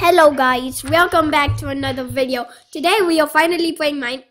Hello guys, welcome back to another video. Today we are finally playing mine.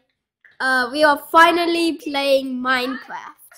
Uh, we are finally playing Minecraft.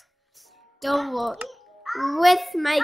Don't worry. With my,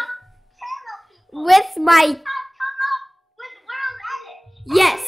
with my, yes.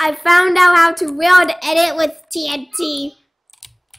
I found out how to world edit with TNT.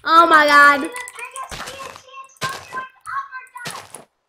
Oh my god.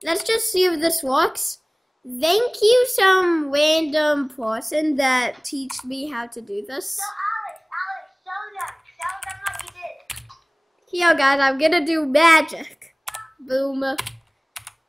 Let's just see if this works. Thank you, some random person that teach me how to do this. So Alex, Alex, show them. Show them what you did. Here, guys, I'm gonna do magic. Boom.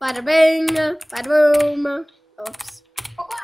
Bada bing. Bada boom. Oops.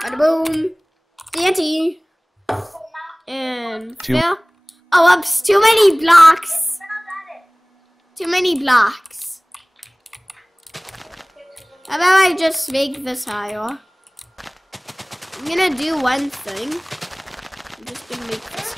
Bada boom. TNT. And Two- fail. Oh, oops. Too many blocks. Too many blocks. How about I just make this higher? I'm gonna do one thing. I'm just gonna make this.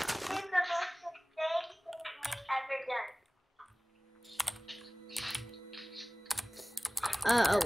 Uh oh.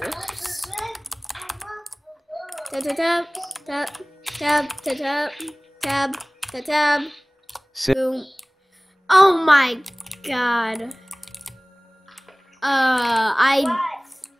Tab tab tab tab tab tab tab tab. Oh my god. Uh, I.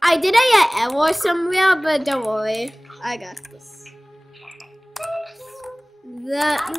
I did a error somewhere, but don't worry, I got this. That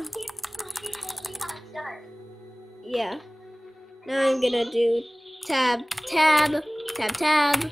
yeah. Now I'm gonna do tab tab tab tab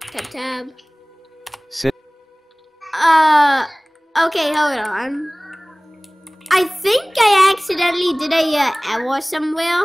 tab tab. Sit. Uh, okay, hold on. I think I accidentally did a uh, error somewhere.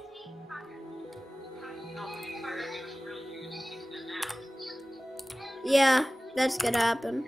Yeah, that's gonna happen.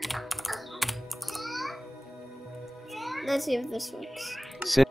Let's see if this works. Sit.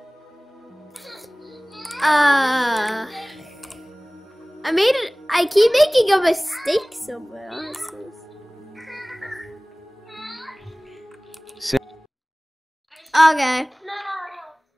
Uh, I made it. I keep making a mistake somewhere. Honestly. Sit. Okay.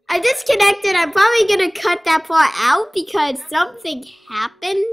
I disconnected. I'm probably gonna cut that part out because something happened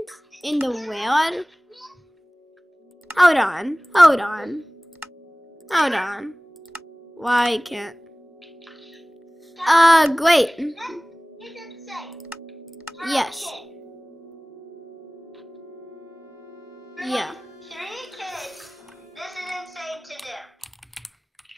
in the world. Hold on. Hold on. Hold on. Why can't? Uh, great. Yes. Yeah.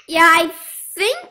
Yeah, I think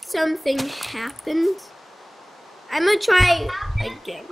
something happened. I'm gonna try again.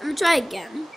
I'm gonna try again.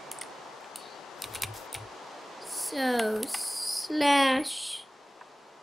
So, slash,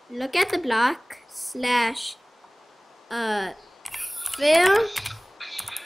look at the block, slash, uh, fill,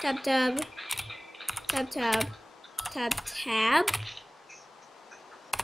tab, tab, tab, tab, tab, tab,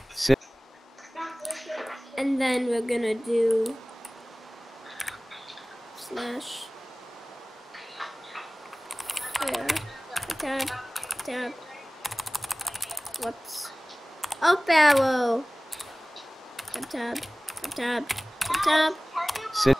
Sit. and then we're gonna do slash tab tab whoops up arrow tab tab tab tab tab tab Sit.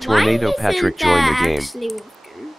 Tornado Patrick joined the game. working?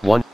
One.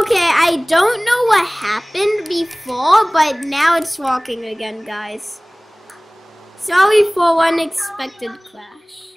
Okay, I don't know what happened before, but now it's walking again, guys. Sorry for unexpected crash.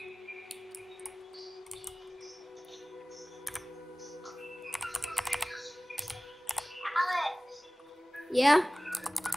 Yeah?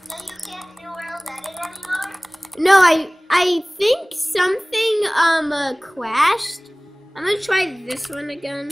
so you can't World Edit anymore? No, I I think something um uh, crashed. I'm gonna try this one again.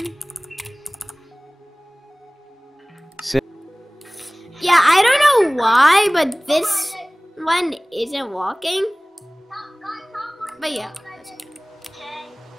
Yeah, I don't know why, but this one isn't walking. Top, guys, top one. But yeah.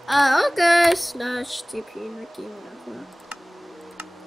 Uh, okay, slash TP Nikki, whatever.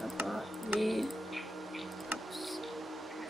Teleport me. Oops.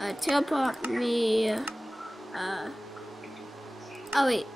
Uh, teleport me. Uh. Oh, wait.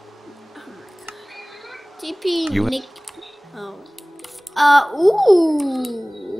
Oh my god. TP Nick. Oh. Uh, ooh.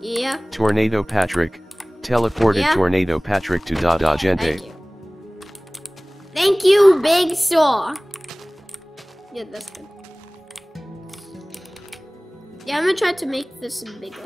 Yeah. Tornado Patrick. Teleported Yeah. Tornado Patrick to Dada Thank Gente. you. Thank you, Big Saw. Yeah, that's good. Yeah, I'm gonna try to make this bigger.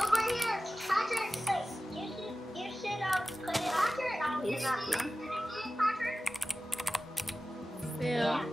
Over here, Patrick. You should, you should um put it Patrick. I'll It's get that. Yeah.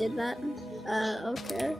Did that. Uh, okay.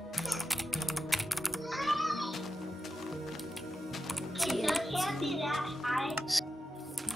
Okay, can't be that high.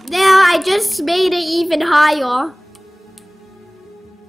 There, I just made it even higher.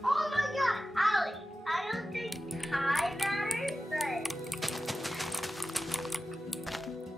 Oh my god, Allie, I don't think high matters, but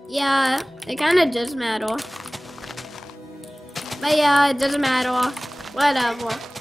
Yeah, it kind of does matter. But yeah, it doesn't matter. Whatever.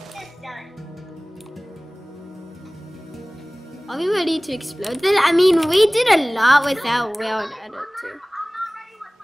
Are we ready to explode this? I mean, we did a lot without World Edit too. I'm not ready with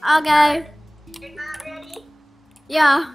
my Okay. You're not ready? Yeah.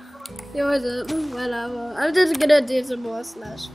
It was it. Whatever. I'm just gonna do some more slash. fill.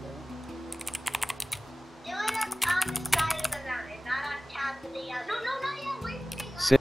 Do it on on the side of the mountain, not on top of the other. No, no, not yet. Wait for me. Sin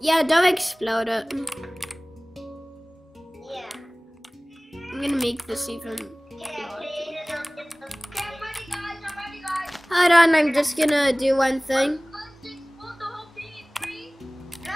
Yeah, don't explode it. Yeah. I'm gonna make this even. Hold on, I'm just gonna do one thing. Let's explode the whole thing in three. No,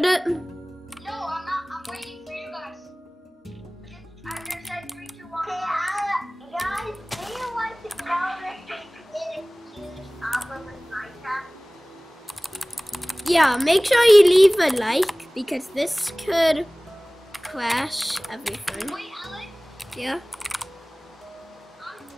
no, Yeah, make sure you leave a like because this could crash everything. Wait, Alex. Yeah?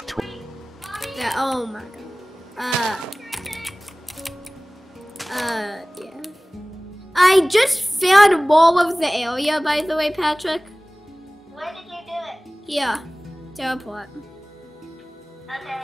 Tw- wait, mommy. Yeah, oh my god. Uh, uh, yeah. I just filled all of the area, by the way, Patrick. Where did you do it? Here, teleport. Okay.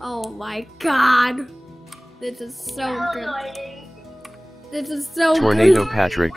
Oh my god. This is so good. This is so Tornado good. Patrick.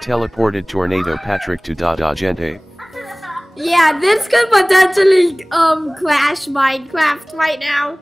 Teleported Tornado Patrick to Dada Gente. Yeah, this could potentially um crash Minecraft right now.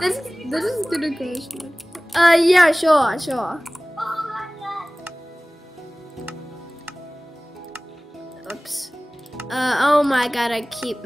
This this is gonna crash. Uh, yeah, sure, sure. Oops. Uh, oh my god, I keep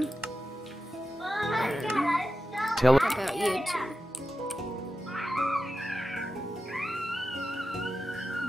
Tele about you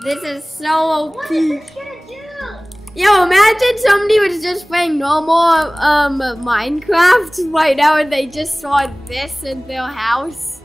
This is so What OP. is this gonna do? Yo, imagine somebody was just playing normal um Minecraft right now and they just saw this in their house.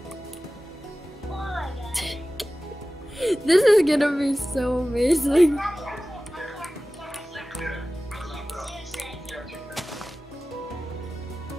Oh. This is gonna be so amazing.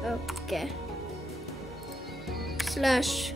Okay. Slash.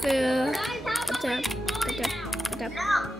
Fill. Attack. Attack. Attack.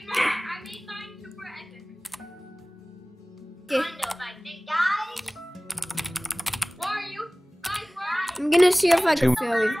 I'm gonna see if I can fill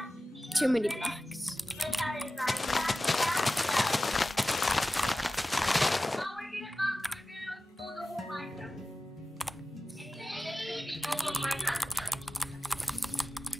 too many blocks.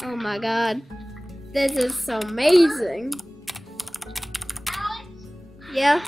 Oh my god. This is so amazing. Yeah.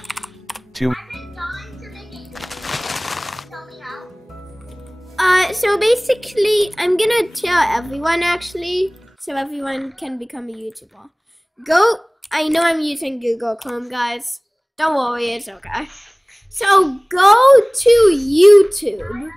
I'm gonna tell everyone actually, so everyone can become a YouTuber. Go, I know I'm using Google Chrome, guys. Don't worry, it's okay. So go to YouTube.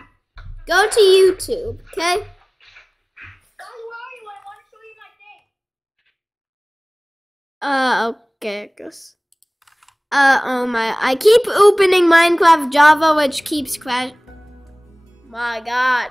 Go to YouTube, okay? Don't worry, I wanna show you my thing. Uh, okay, I guess. Uh, oh my, I keep opening Minecraft Java, which keeps crash. My god.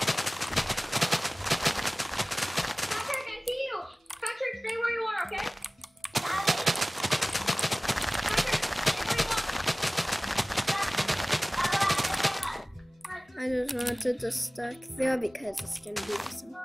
are. Just stuck there because it's gonna be some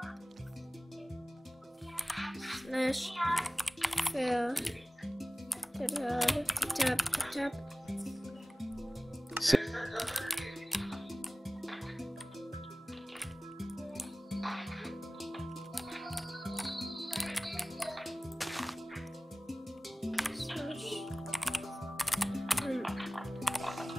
slash fill tap tap tap.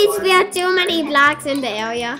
Why is there too many blocks in the area?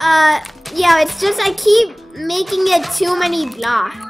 Uh, yeah, it's just I keep making it too many blocks.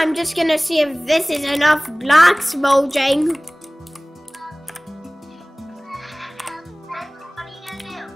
I'm just gonna see if this is enough blocks, Mojang. What are you gonna do?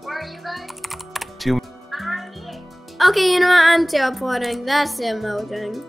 Where are you guys? Two. Okay, you know what? I'm teleporting. That's it, Mojang.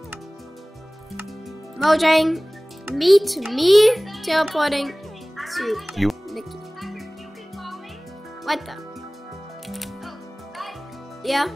Mojang, meet me teleporting to You. Nikki. Patrick, you can call me. What the? Oh. Yeah?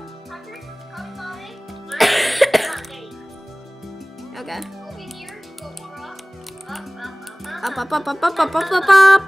Okay. Over here. Go more up. Up, up, Up, up, up, up, up, up.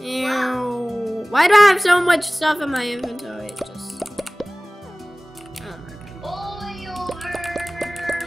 Ew. Why do I have so much stuff in my inventory? It just. Oh my god. Boy over.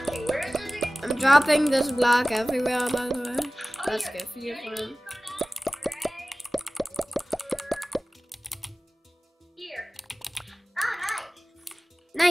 Okay, where is it again? I'm dropping this block everywhere, by the way. That's good for you, friend.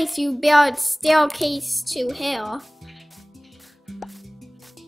nice you build staircase to hell.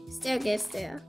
Staircase there.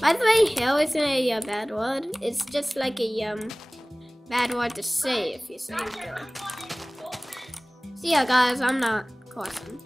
By the way, hell isn't a uh, bad word. It's just like a um bad word to say if you say. See ya guys, I'm not crossing.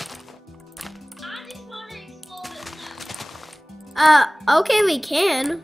Uh, okay, we can.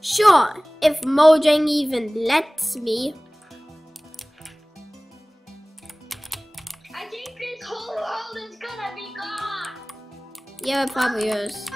Sure if Mojang even lets me. I think this whole world is gonna be gone. Yeah, it probably is.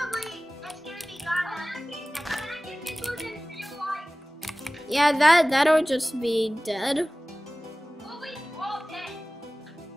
Yeah, that that'll just be dead.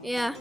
Yeah.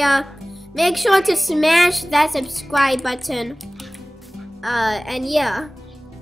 Yeah, make sure to smash that subscribe button. Uh, and yeah,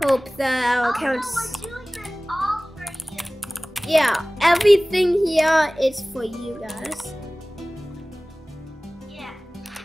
hope that our Oh, accounts. no, we're doing this all for you. Yeah, everything here is for you guys. Yeah.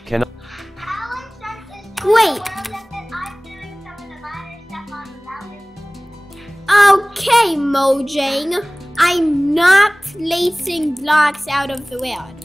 Can Alex says is Wait. the world edit. I'm doing some of the minor stuff on the mountain. Okay, Mojang. I'm not placing blocks out of the world.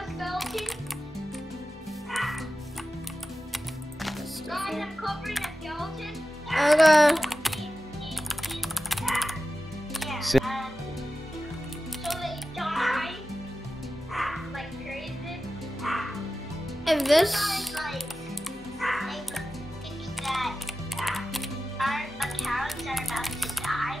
Accounts are about to die.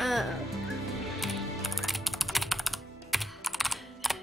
Uh,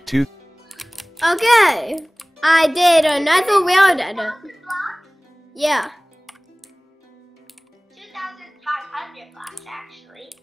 two okay. I did another world edit. Yeah.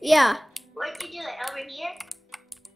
Yeah. Where'd you do it? Over here?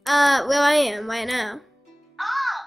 Uh, where I am right now. Oh!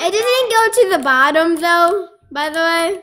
It didn't go to the bottom though, by the way.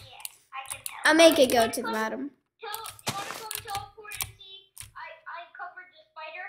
Yeah, I can tell. I'll make it go to the bottom. Tell, you wanna come teleport and see? I, I covered the spider.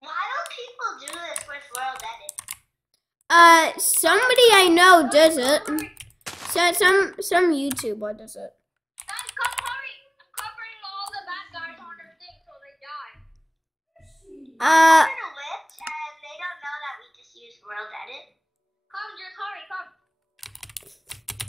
Why don't people do this with World Edit? Uh, somebody I know does it. So some some YouTuber does it. Guys, come hurry! I'm covering all the bad guys on their thing so they die. Uh, Covered a witch, and they don't know that we just use World Edit. Come, just hurry, come.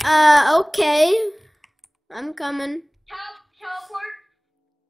uh, okay. I'm coming. Tel- teleport.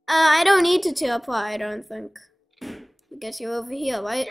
Uh, I don't need to teleport. I don't think. I guess you're over here, right?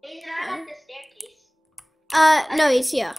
He's not at the staircase. Uh, no, he's here.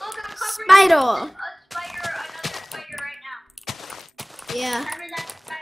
Look, Spider. a spider, another spider right now. Yeah,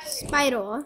spider. spider.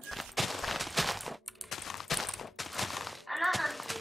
I'm not hungry.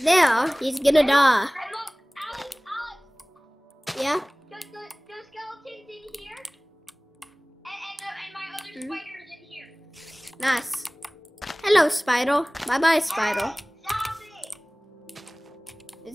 There, he's gonna die. And look, Alex, Alex, Yeah. the, the, the skeleton's in here. And, and, the, and my other Hmm. spider's in here. Nice. Hello, spider. Bye, bye, spider.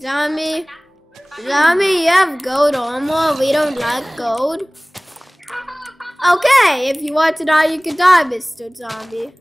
Zombie! Zombie. Zombie, you have gold armor. We don't like gold. Okay, if you want to die, you can die, Mr. Zombie.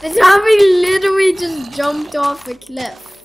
The zombie literally just jumped off a cliff.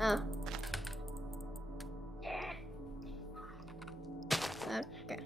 Oh, okay.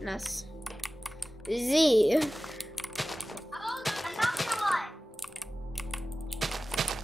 Nice. Z.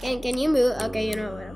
Can, can you move? Okay, you know what.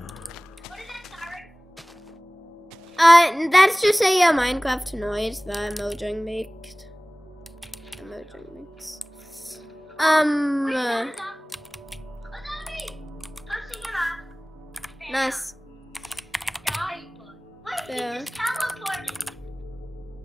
What is that, Uh, that's just a uh, Minecraft noise that Mojang makes. Up. Bam. nice. Yeah.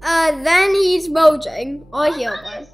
Uh, then he's Mojang or Another Healbot.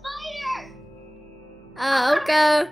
Uh, okay.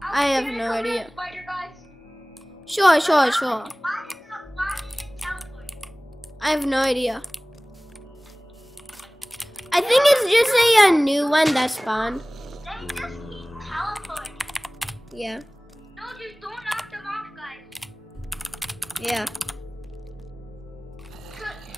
I have no idea. Sure, sure, sure. I have no idea. I think it's just a, a new one that spawned. They just keep teleporting. Yeah, No, just don't knock them off, guys. yeah.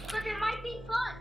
Because it might be fun.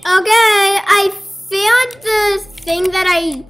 Okay, I found the thing that I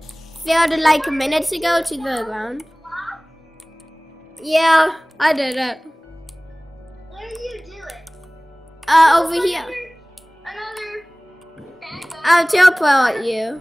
found like minutes ago to the ground. Yeah, I did it. Where do you do it? Uh, over here. Another. bag of- I'll teleport you.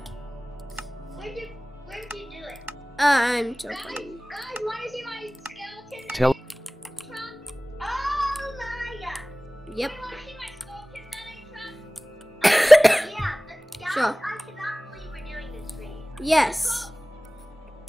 Where'd you, where'd you do it? Uh, I'm Guys, teleporting. guys, want to see my skeleton? that I trapped? Oh my god. Yep. Want to see my skeleton that I trapped? yeah, guys, Sure. I cannot believe we're doing this for. Yes.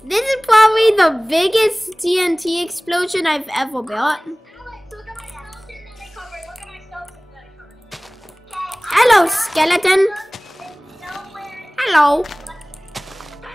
This is probably the biggest TNT explosion I've ever built. Alex, look at my skeleton that I covered. Look at my skeleton that I covered. Okay. Hello, skeleton. Hello.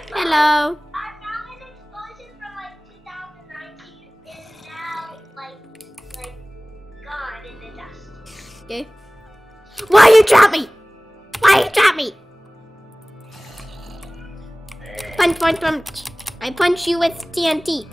Hello. I found an explosion from like 2019 and now like like gone in the dust. Okay. Why you drop me? Why you drop me? Punch, punch, punch. I punch you with TNT.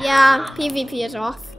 Yeah, PvP is off.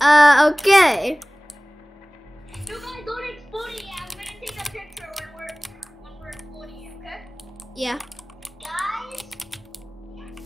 Uh, okay. Yeah. Guys,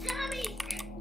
Tommy,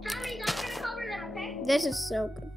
Tommy, I'm gonna cover them, okay? This is so good.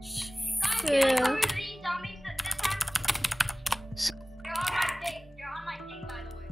Guys, can I Yeah. cover these zombies th- this time? They're on my thing. They're on my thing, by the way.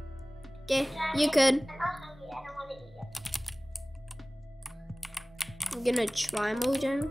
Okay, you could. I'm hungry. I don't want to eat it. I'm gonna try Mojang.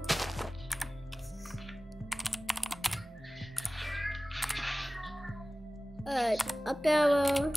Uh, up arrow.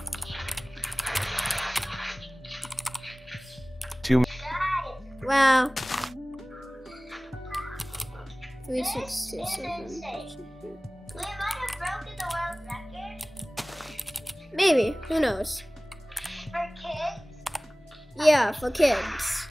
Wow. Three, This six, two, is seven. insane. we might have broken the world record Maybe. Who knows? for kids. Yeah, for kids.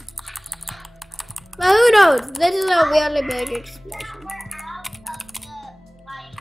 But who knows? This is a really big explosion. we're out of the like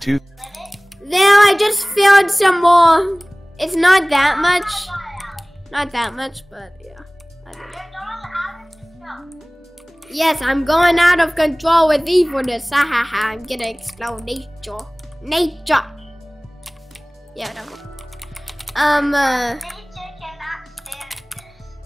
two, limit. There, I just found some more. It's not that much. Come on, Alex. Not that much, but Yes, I'm going out of control with evilness. Ha ha ha. I'm gonna explode nature. Nature. Yeah, whatever. Um, uh, Nature cannot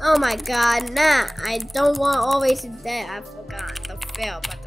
oh my god, nah. I don't want always dead. I forgot the fail button.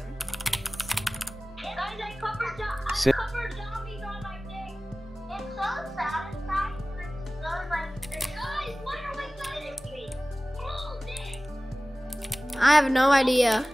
I have no idea.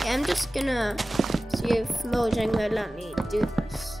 I'm just gonna see if Mojang will let me do this.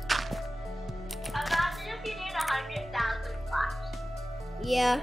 Yeah.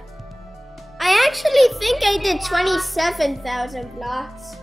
I actually think I did 27,000 blocks.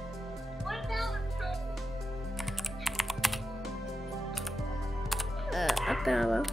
Uh, up arrow.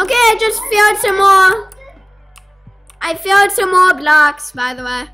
Okay, I just filled some more. I filled some more blocks, by the way.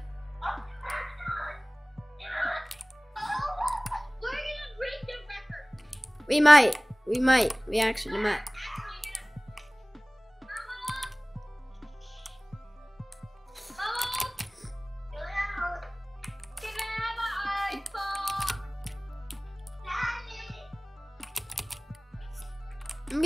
We might. We might. We actually might.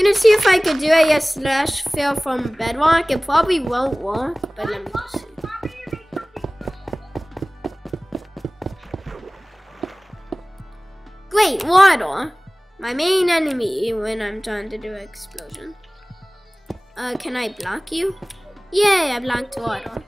Gonna see if I could do a yes slash fail from bedrock. It probably won't work, but let me just see. Great water. My main enemy when I'm trying to do explosion. Uh, can I block you? Yay, I blocked water.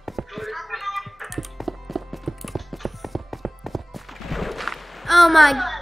Oh my,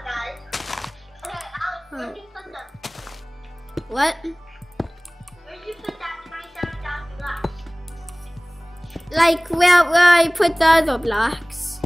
what? Like where, where I put the other blocks.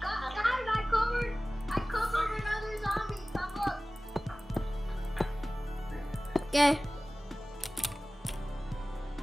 God, I covered, I covered another zombie. Come look. okay.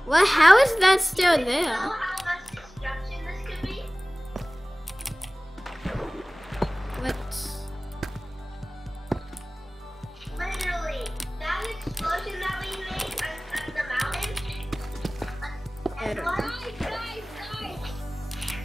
Well, how is that still there?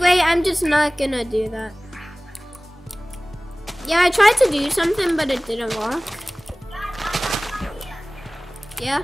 Great, I'm just not gonna do that. Yeah, I tried to do something, but it didn't work. Guys, I have an idea. Yeah?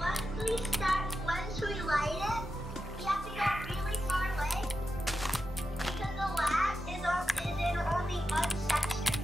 Once we start, once we light it, we have to go really far away because the lab is, on, is in only one section.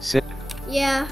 sit, Yeah.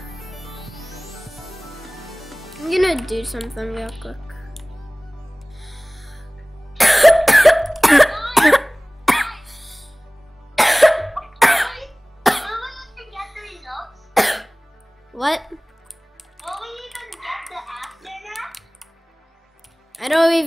I'm gonna do something real quick.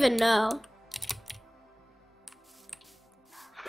Even know.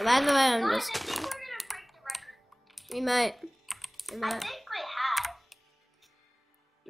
By the way, I'm just. I think we're gonna break the record. We might. We I might. think we have.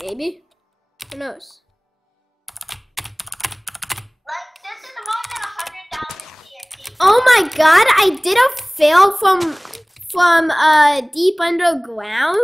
Maybe. Who knows? Like, this is more than a hundred thousand TNT. Oh my god, I did a fail from from uh deep underground.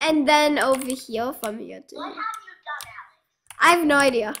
And then over here from here too. What have you done, Alex? I have no idea.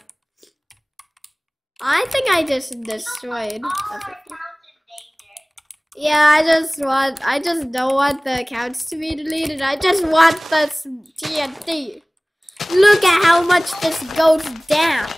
I think I just destroyed. Yeah, I just want. I just don't want the accounts to be deleted. I just want the s- TNT. Look at how much this goes down.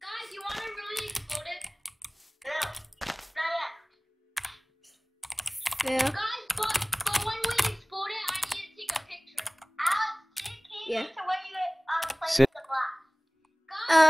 Guys, you want to really explode it? No, not yet. Yeah. Guys, but, but when we explode it, I need to take a picture. Alex, take me Yeah. to where you um, place Sit- the glass. Guys, Oh, okay. I mean, but, but Patrick. Yeah? When we're doing it, also, guys, we're like, when we light Tell- it, I need to take a picture, so I need to stay for a second. Oh, okay.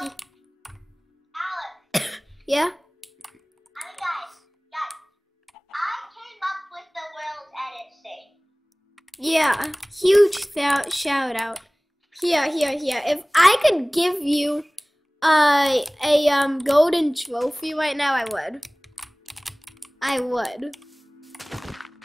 Um, Alex. Yeah. I mean, guys, guys, I came up with the world's edit thing. Yeah. Huge th- shout out. Here, here, here. If I could give you uh, a um golden trophy right now, I would. I would.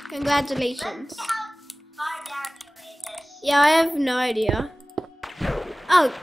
Congratulations. Yeah, I have no idea. Oh,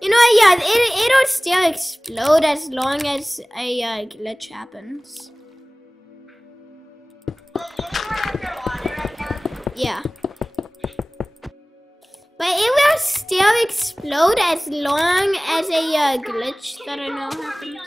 you know what? Yeah, it it'll still explode as long as a uh, glitch happens. Right? Yeah. But it will still explode as long as a uh, glitch that I know happens.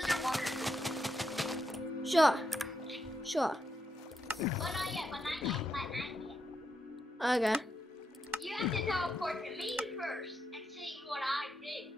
Sure. Sure. Okay. You have to teleport to me first and see what I did.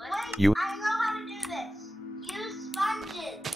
Wait, You- I know how to do this. Use sponges.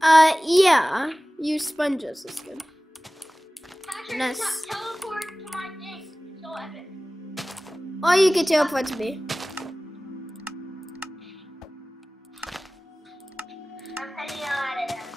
Uh, yeah. Use sponges is good. Patrick, Nice. So epic. Or you can teleport to me. I'm heading out of them.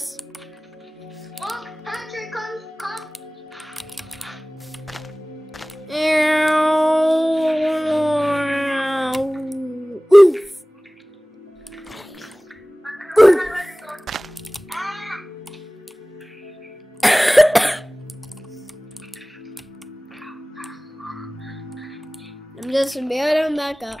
I'm just building back up.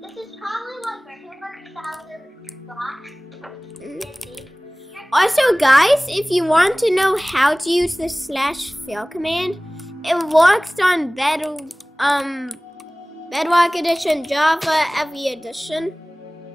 This is probably like 200,000 blocks. TNT. Also, guys, if you want to know how to use the slash fail command, it works on Bed um Bedrock Edition, Java, every edition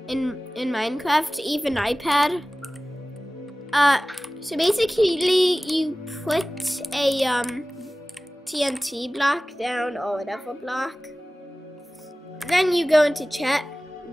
in in Minecraft, even iPad. Uh, so basically, you put a um TNT block down or whatever block. Then you go into chat.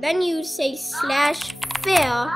Then you say slash fail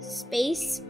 space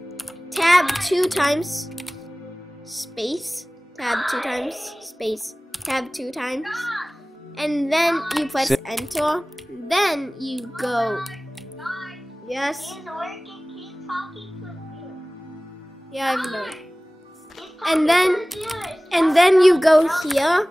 tab two times space tab two times space tab two times and then you press Sit. enter then you go yes He's working. He's talking to you. yeah I know He's And then- to the viewers. and then you go here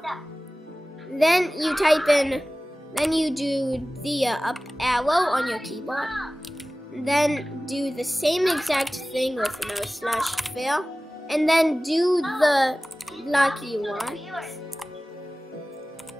then you type in then you do the uh, up arrow on your keyboard then do the same exact thing with no slash fail and then do the block you want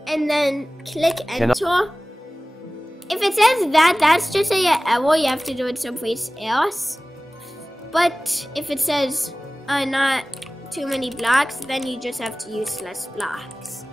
and then click enter. If it says that, that's just a error. You have to do it someplace else. But if it says uh, not too many blocks, then you just have to use less blocks.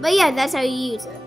But yeah, that's how you use it.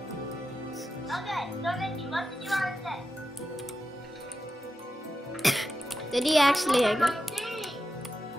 Okay, so Nikki, what did you want to say? Did he actually hang up?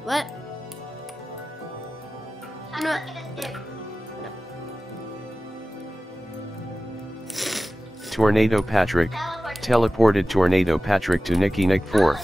What? I'm No. Tornado Patrick. Teleport. Teleported Tornado Patrick to Nicky Nick 4.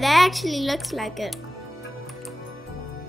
That actually looks like it.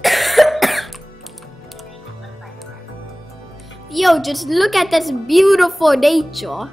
Yo, just look at this beautiful nature.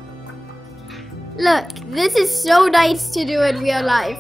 Look, this is so nice to do in real life.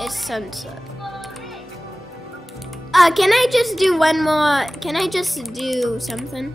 It's sunset. Uh, can I just do one more? Can I just do something?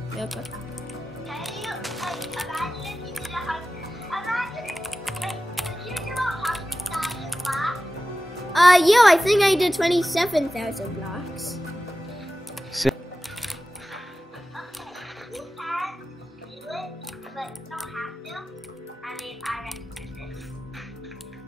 Uh, yo, I think I did 27,000 blocks.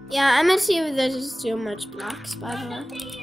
Yeah, I'm gonna see if there's too much blocks, by the way.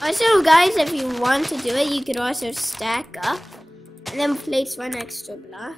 Also, guys, if you want to do it, you could also stack up and then place one extra block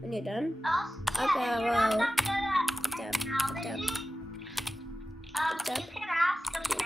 when you're done. Okay, well,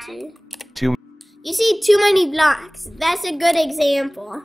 two. Two. You see too many blocks. That's a good example.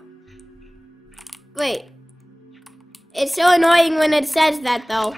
Wait. It's so annoying when it says that though.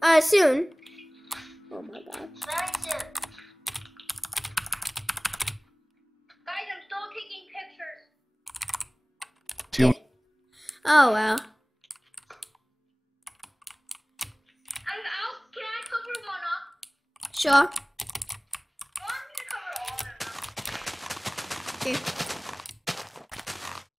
Uh, soon. Oh my god. Guys, I'm still taking pictures. Two. Oh well. I'm out. Can I cover one up? Sure. No, I'm gonna cover all of them.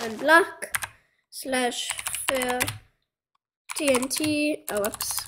Okay. And block slash fill TNT. Oh, whoops.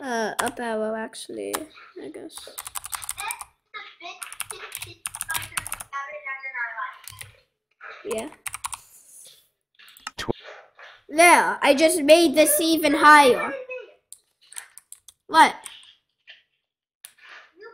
Uh, up arrow actually, I guess. That's the big something we haven't done in our life. Yeah. Tw- There, I just made this even higher. What? You.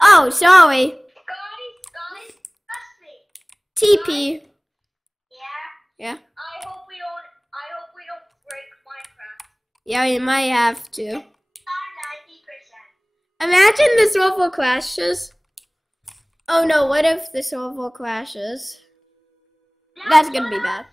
Oh, sorry. Guys, guys, trust me. TP. Yeah. Yeah. I hope we don't. I hope we don't break Minecraft. Yeah, we might have to. Imagine the server crashes. Oh no, what if the server crashes? That's gonna be bad.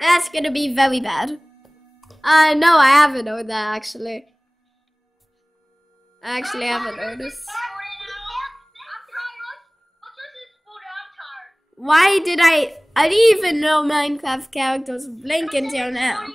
That's gonna be very bad. Uh, no, I haven't known that actually. I actually haven't noticed. Why did I? I didn't even know Minecraft characters blink until now.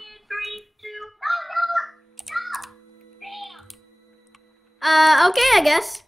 Uh, okay, I guess.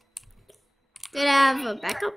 Did I have a backup?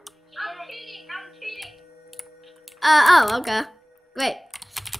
Uh, oh, okay. Great.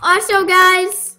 Also, guys,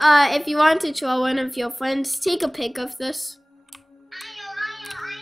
uh, if you want to show one of your friends, take a pic of this.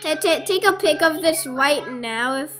Ta- ta- take a pic of this right now. If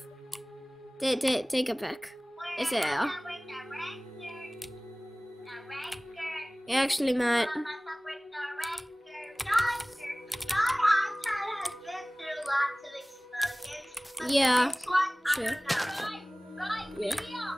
ta- ta- take a pic. Is it L? You actually might. Yeah, sure. Yeah.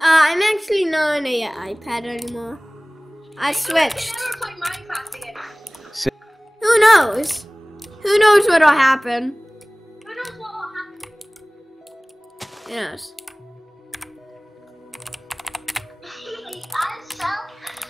Uh, I'm actually not on a iPad anymore. I switched. Si- Who knows? Who knows what'll happen? Who knows? I'm so,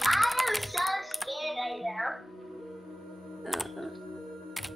I am so scared right now.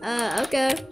Uh, uh, okay.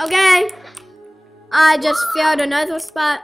Okay. I just failed another spot.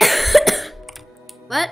What?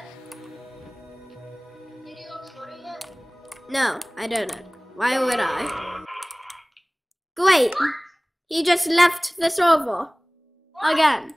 No, I don't know. Why would I? Wait. He just left the server. Again.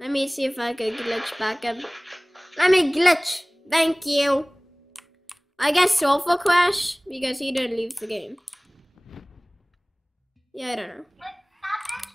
Let me see if I can glitch back in. Let me glitch. Thank you. I guess server crash because he didn't leave the game. Yeah, I don't know. What happened?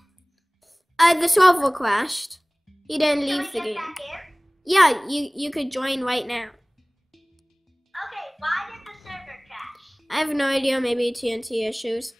Uh, the server crashed. He didn't leave the game. Yeah, you you could join right now. Okay, why did the server crash? I have no idea. Maybe TNT issues.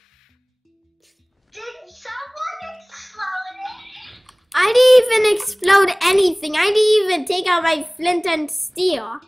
Did someone explode it? I didn't even explode anything. I didn't even take out my flint and steel.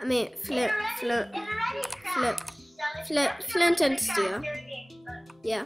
I mean, It flint, already, flint. it already crashed. flip, flip, flint and steel. during the explosion. Yeah,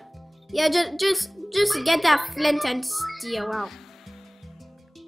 yeah. Just, just, just get that flint and steel out.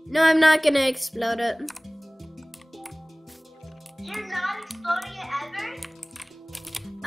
No, I'm not gonna explode it. You're not exploding it ever?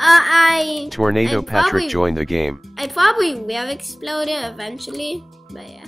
Uh, I, Tornado I Patrick probably- joined the game. I probably will explode it eventually. But yeah.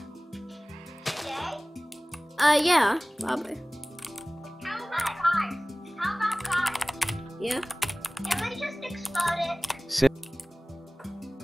Today? Uh, yeah, probably. Yeah. Can we just explode it?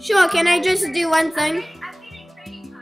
Sure. Can I just do one I'm thing? getting, I'm getting trading.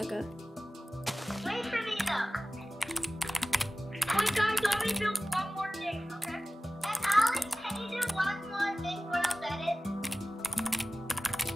Okay. Wait for me though. Wait guys, let me do one more thing, okay? And Alex, can you do one more thing world edit?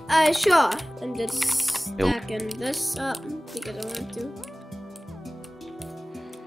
Uh, sure. I'm just stacking this up because I want to.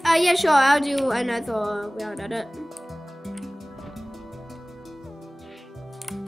Uh, yeah, sure. I'll do another round at it.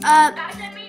Uh,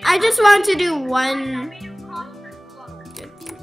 I just want to do one. made a crossword book.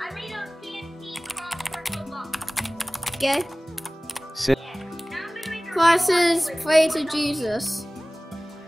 I made a TNT crossword book. Okay. Sit. Yeah. Now I'm gonna make a Classes, pray to Jesus.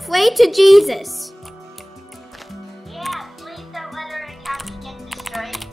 Pray to Jesus. Yeah, please don't let our account get destroyed.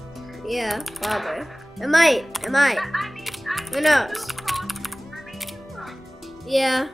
Yeah, probably. It might. It might. I, I I Who knows? two crosses. I made two crosses. Yeah.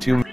Two.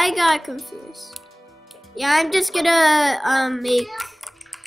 I got confused. Yeah, I'm just gonna um make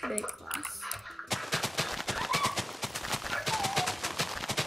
a big class.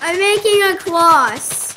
I'm making a cross,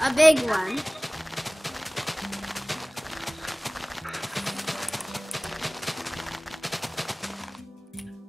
a big one.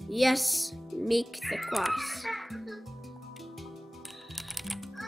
Yes, make the cross.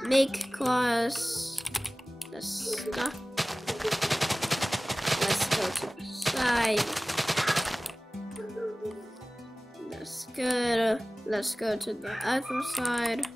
Make cross. The stuff. Let's go to the side. Let's go. To, let's go to the other side.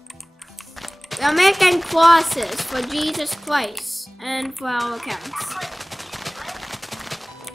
We're making crosses for Jesus Christ and for our accounts.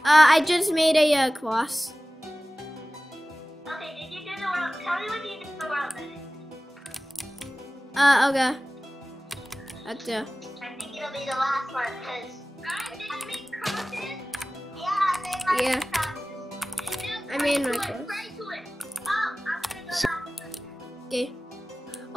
Uh, I just made a uh, cross. Okay, did you do the world? Tell me you did the world. Uh, okay. That's Okay.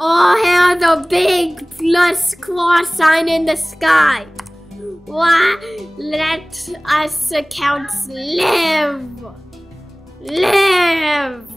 Oh, oh here's a big plus cross sign in the sky. What? Let us accounts live. Live.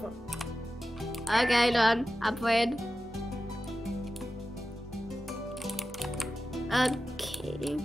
Okay, done. Played. Okay.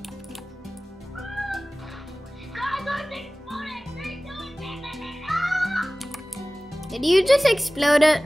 Did you just explode it?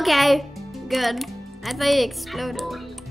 Okay. Good. I thought you exploded.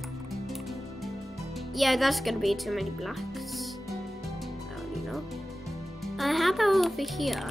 Yeah, that's gonna be too many blocks. I already know. Uh, how about over here?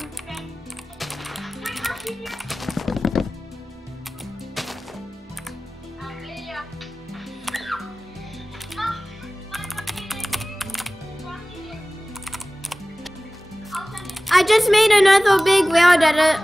I just made another big world edit.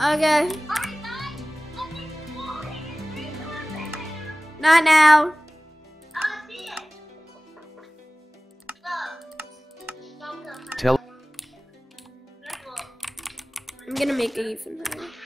Okay, not now. Tell. I'm gonna make it even higher.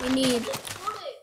We need. Exploded.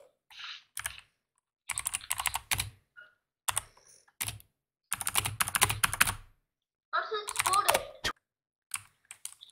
What's exploded?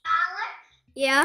Alex, Yeah,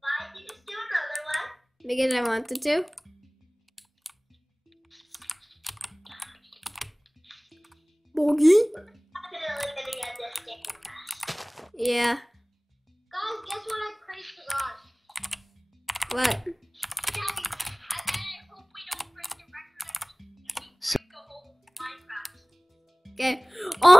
why did you just do another one? because I wanted to. Bogey? Definitely gonna get this chicken. Yeah.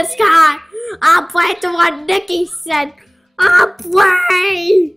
The sky. I'll play to what Nikki said. I'll play.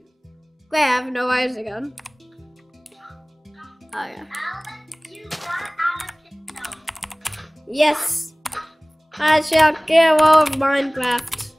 Wait, I have no eyes again. Oh, yeah. Alex, you got out of control. Yes. I shall kill all of Minecraft.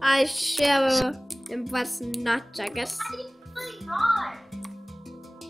I shall impress Notch, I guess. Why are you doing wrong?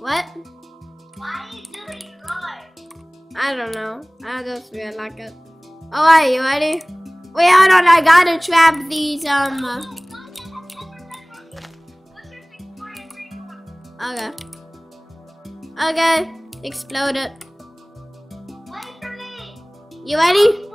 What? Why are you doing wrong? I don't know. I just feel like it. Alright, you ready? Wait, hold on. I gotta trap these, um... What's your thing for your green one? Okay. Okay. Explode it. Wait for me. You ready?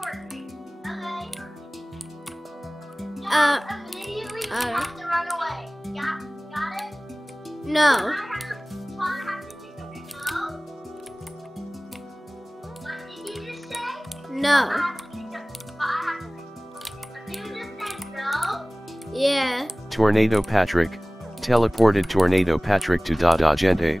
Tornado Patrick. Teleported Tornado Patrick to Dada Gente.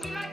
See my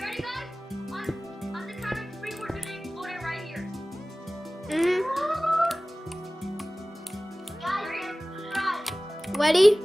ready, guys? On, on the count of three, we're gonna explode it right here. Mm. Guys, run. Ready?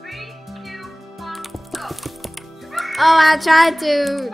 Three, two, one, go. Oh, I tried to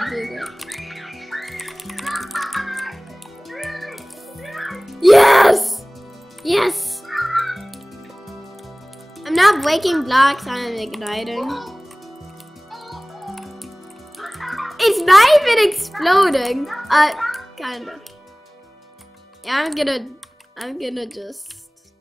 I'm breaking blocks, I'm igniting. It's not even exploding. Uh, kinda. Yeah, I'm gonna, I'm gonna just.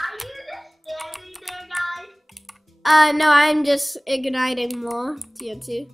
Are you just standing there, guys? Uh, no, I'm just igniting more TNT.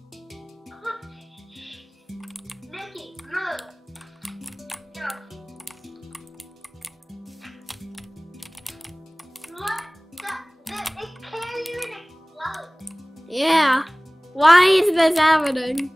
Is this happening?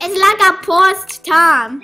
It's like a paused time.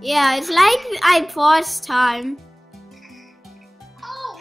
Yeah, it's like I paused time. Oh,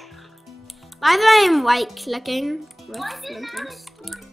By the way, I'm right clicking. with why did that Flintstones. explode?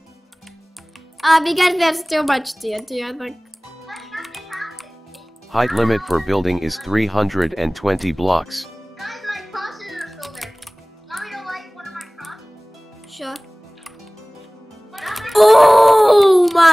Uh, because there's too much TNT, I think. What happened? happened? Height limit for building is 320 blocks.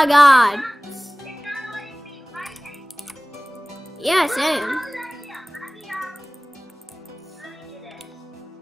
Let me do this.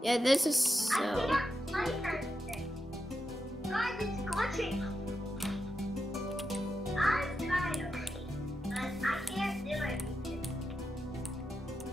Yeah, this is so.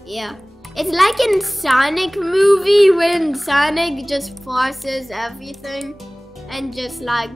Yeah. It's like in Sonic movie when Sonic just forces everything and just like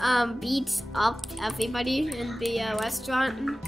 um beats up everybody in the uh, restaurant.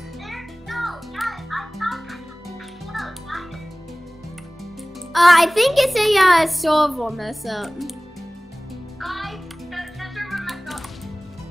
Uh, I think it's a uh, server mess up.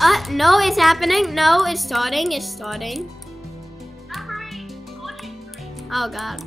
Uh, no, it's happening. No, it's starting. It's starting. Oh god.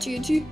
Choo choo.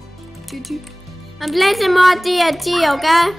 I'm placing more TNT, okay?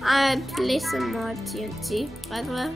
I'm placing more TNT, by the way.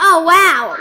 Oh wow!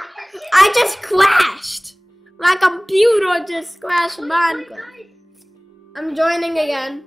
I just crashed! My computer just crashed Minecraft. I'm joining again.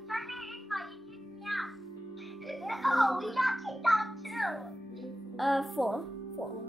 No, we got kicked out too. Uh, four. Four.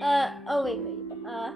Uh, oh wait, wait. Uh,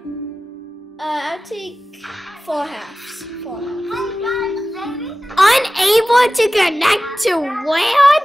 uh, I'll take four halves. Four halves. Hey guys, babies Unable to connect to WAN?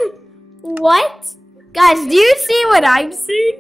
What? Guys, do you see what I'm seeing?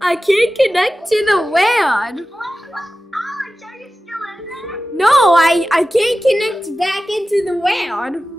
I can't connect to the WAN. What, what? Alex, are you still in there? No, I, I can't connect back into the WAN.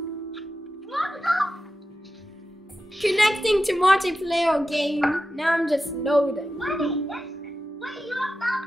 Connecting to multiplayer game. Now I'm just loading.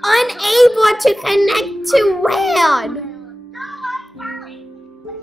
Unable to connect to Alex.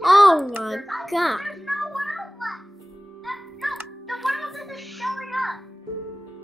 Oh my god. World world.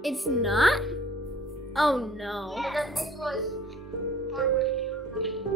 It's not? Oh no.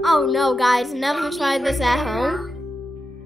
Oh no, guys. Never try this at home.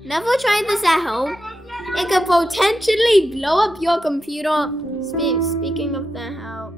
Never try this at home. It could potentially blow up your computer. Spe- speaking of the how,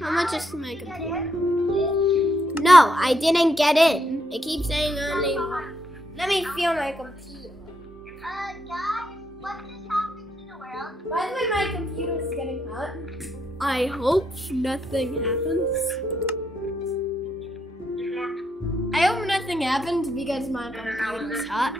how much is my computer? No, I didn't get in. It keeps saying only. Let me feel my computer. Uh, guys, what just happened to the world? By the way, my computer is getting hot. I hope nothing happens. I hope nothing happens because my computer is hot.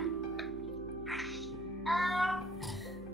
Um,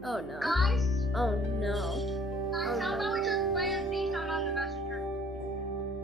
Oh no. guys, Oh no. guys, how about we just play on FaceTime on the messenger?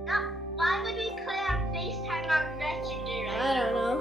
No, why would we play on FaceTime on messenger? I don't know.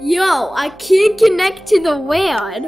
Yo, I can't connect to the WAN.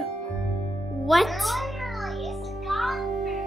What? Literally, it's gone for.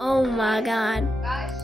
Oh my god. Guys,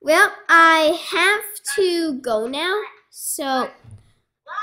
Well, I have to go now. So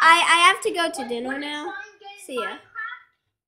I I have to go to dinner now. See ya.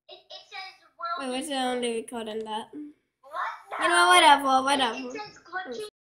It, it says. Wait, what's the only recording that? You know, whatever, whatever. It says glitchy